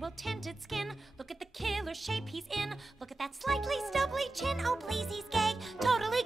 will tinted skin. Look at the killer shape he's in. Look at that slightly stubbly chin. Oh, please, he's gay, totally.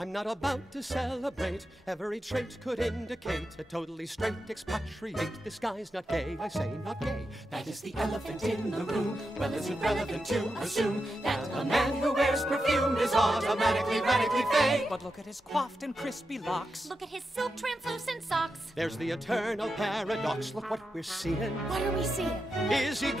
I'm not about to celebrate. Every trait could indicate a totally straight expatriate. This guy's not gay, I say not gay. That is the elephant in the room. Well, is it relevant to assume that a man who wears perfume is automatically radically fake? But look at his coiffed and crispy locks. Look at his silk translucent socks. There's the eternal paradox. Look what we're seeing. What are we seeing? Is he course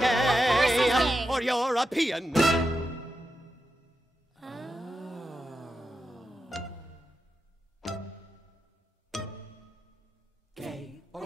gay he's gay. or European?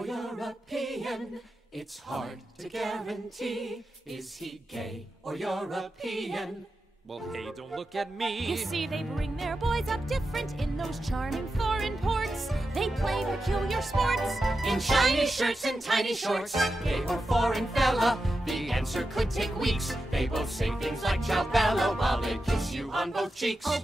European? It's hard to guarantee. Is he gay or European? Well, hey, don't look at me. You see, they bring their boys up different in those charming foreign ports. They play peculiar sports. In shiny shirts and tiny shorts, They or foreign fella? The answer could take weeks. They both say things like ciao bello while they kiss you on both cheeks. Oh,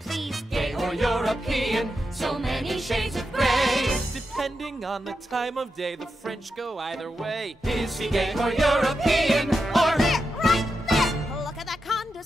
please. Gay or European, so many shades of gray. Depending on the time of day, the French go either way. Is he gay or European? Or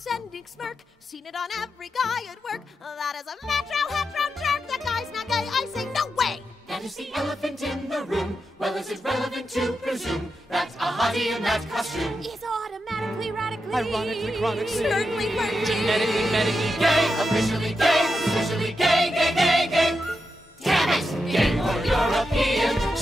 condescending smirk. Seen it on every guy at work. That is a metro hetero jerk. That guy's not gay. I say no way. that is the elephant in the room. Well, is it relevant to presume that a hottie in that costume He's automatically, radically, Ironically, chronically. certainly, Medically, medically gay. officially gay, officially gay, gay, gay,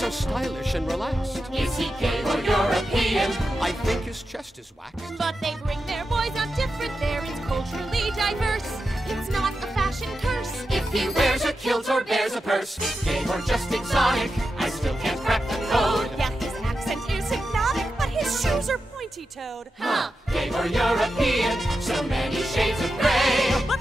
So stylish and relaxed. Is he gay or European? I think his chest is waxed. But they bring their boys out different there. It's culturally diverse. It's not a fashion curse. If he wears a kilt or bears a purse, gay or just exotic, I still can't crack the code. Yeah, his accent is hypnotic, but his shoes are pointy-toed. Huh? Gay or European? So many shades of gray. But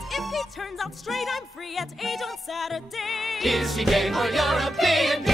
if he turns out straight, I'm free at 8 on Saturday. Is he gay or European? Gay or European?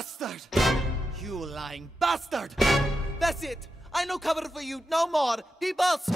Bastard! You lying bastard! That's it! I no cover for you no more! Peoples!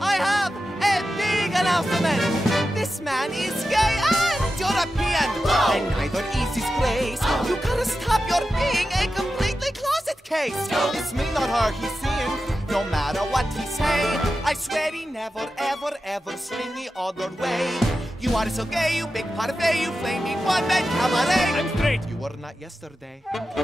I have a big announcement! This man is gay and European! And neither is his grace! You gotta stop your being a completely closet case! It's me, not her, he's seeing, no matter what he say. I swear he never, ever, ever swing the other way. You are so gay, you big parfait, you flaming one-man cabaret! I'm straight! You were not yesterday.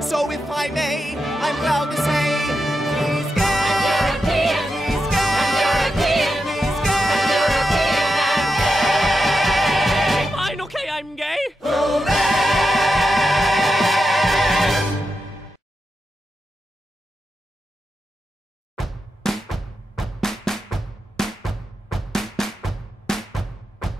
So if I may, I'm proud to say,